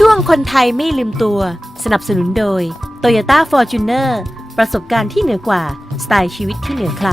ช่วงคนไทยไม่ลืมตัว สนับสนุนโดย Toyota Fortuner ประสบการณ์ที่เหนือกว่า สไตล์ชีวิตที่เหนือใคร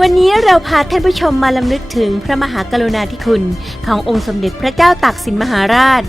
วันนี้เราพาท่านผู้ชมมาลำลึกถึงพระมหากรุณาธิคุณ ขององค์สมเด็จพระเจ้าตากสินมหาราช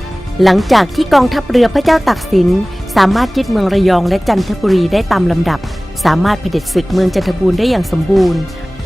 หลังจากที่กองทัพเรือพระเจ้าตากสิน สามารถยึดเมืองระยองและจันทบุรีได้ตามลำดับ สามารถเผด็จศึกเมืองจันทบูรณ์ได้อย่างสมบูรณ์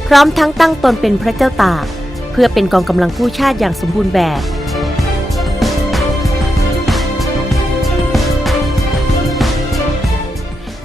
พร้อมทั้งตั้งตนเป็นพระเจ้าตาก เพื่อเป็นกองกำลังกู้ชาติอย่างสมบูรณ์แบบ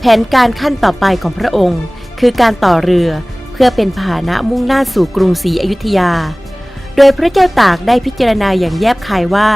แผนการขั้นต่อไปของพระองค์ คือการต่อเรือเพื่อเป็นพาหนะมุ่งหน้าสู่กรุงศรีอยุธยา โดยพระเจ้าตากได้พิจารณาอย่างแยบคายว่า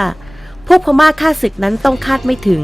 พวกพม่าข้าศึกนั้นต้องคาดไม่ถึง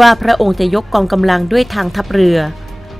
ว่าพระองค์จะยกกองกำลังด้วยทางทัพเรือ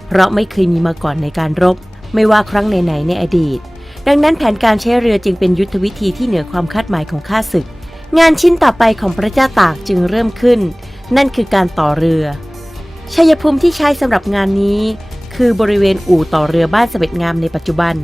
เพราะไม่เคยมีมาก่อนในการรบ ไม่ว่าครั้งไหนๆในอดีต ดังนั้นแผนการใช้เรือจึงเป็นยุทธวิธีที่เหนือความคาดหมายของข้าศึก งานชิ้นต่อไปของพระเจ้าตากจึงเริ่มขึ้น นั่นคือการต่อเรือ ชัยภูมิที่ใช้สำหรับงานนี้ คือบริเวณอู่ต่อเรือบ้านเสม็ดงามในปัจจุบัน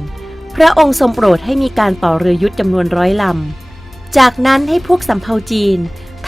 พระองค์ทรงโปรดให้มีการต่อเรือยุทธจำนวนร้อยลำ จากนั้นให้พวกสำเภาจีน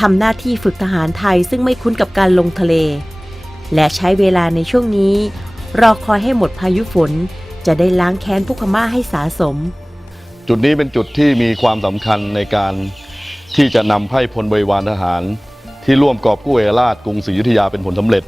ทำหน้าที่ฝึกทหารไทยซึ่งไม่คุ้นกับการลงทะเล และใช้เวลาในช่วงนี้ รอคอยให้หมดพายุฝน จะได้ล้างแค้นพวกพม่าให้สาสม จุดนี้เป็นจุดที่มีความสำคัญในการที่จะนำไพร่พลบริวารทหาร ที่ร่วมกอบกู้เอกราชกรุงศรีอยุธยาเป็นผลสำเร็จ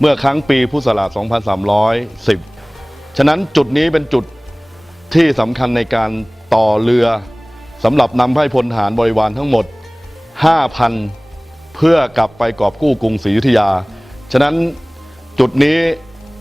เมื่อครั้งปีพุทธศักราช 2310 ฉะนั้นจุดนี้เป็นจุดที่สำคัญในการต่อเรือสำหรับนำไพร่พลทหารบริวารทั้งหมด 5,000 เพื่อกลับไปกอบกู้กรุงศรีอยุธยา ฉะนั้นจุดนี้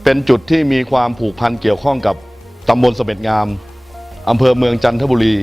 เป็นจุดที่มีความผูกพันเกี่ยวข้องกับตำบลเสม็ดงามอำเภอเมืองจันทบุรี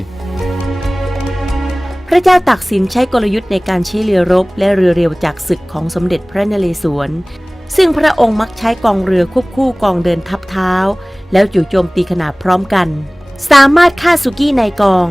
พระเจ้าตากสินใช้กลยุทธ์ในการใช้เรือรบ และเรือเร็วจากศึกของสมเด็จพระนเรศวร ซึ่งพระองค์มักใช้กองเรือควบคู่กองเดินทับเท้า แล้วจู่โจมตีขนาดพร้อมกัน สามารถฆ่าสุกี้ในกอง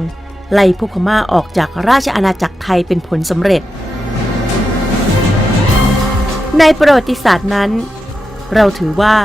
ไล่พวกพม่าออกจากราชอาณาจักรไทยเป็นผลสำเร็จ ในประวัติศาสตร์นั้น เราถือว่า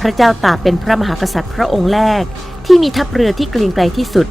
พระเจ้าตากเป็นพระมหากษัตริย์พระองค์แรก ที่มีทัพเรือที่เกรียงไกรที่สุด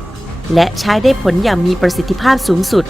และใช้ได้ผลอย่างมีประสิทธิภาพสูงสุด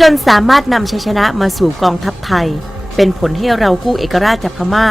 จนสามารถนำชัยชนะมาสู่กองทัพไทย เป็นผลให้เรากู้เอกราชจากพม่า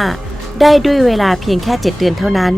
ได้ด้วยเวลาเพียงแค่7เดือนเท่านั้น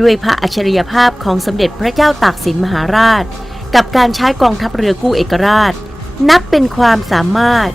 ด้วยพระอัจฉริยภาพของสมเด็จพระเจ้าตากสินมหาราช กับการใช้กองทัพเรือกู้เอกราช นับเป็นความสามารถ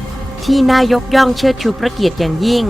ที่น่ายกย่องเชิดชูพระเกียรติอย่างยิ่ง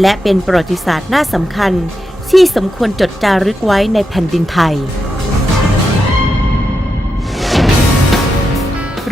และเป็นประวัติศาสตร์น่าสำคัญ ที่สมควรจดจารึกไว้ในแผ่นดินไทย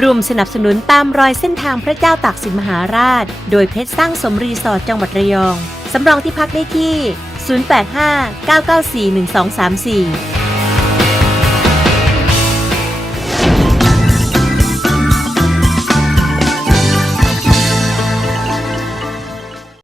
ร่วมสนับสนุนตามรอยเส้นทางพระเจ้าตากสินมหาราช โดยเพชรสร้างสมรีสอร์ทจังหวัดระยอง สำรองที่พักได้ที่ 085 994 1234